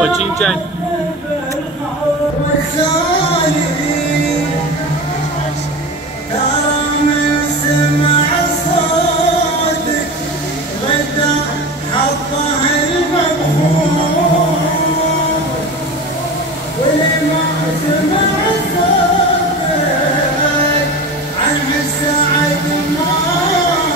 我今天变得